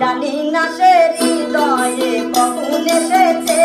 জানি না সে হৃদয়ে কখন এসেছে।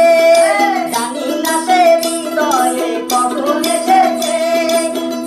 জানি না সে হৃদয়ে কখন এসেছে।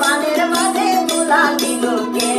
পানের মাঝে তুলা দিলকে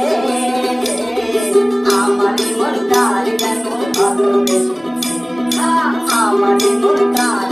আমার মন তার কেন আমার মন তার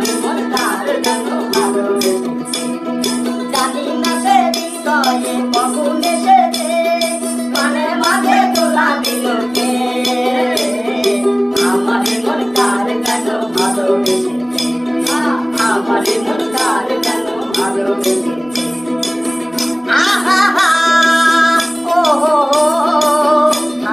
pode.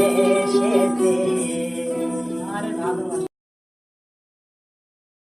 Oh.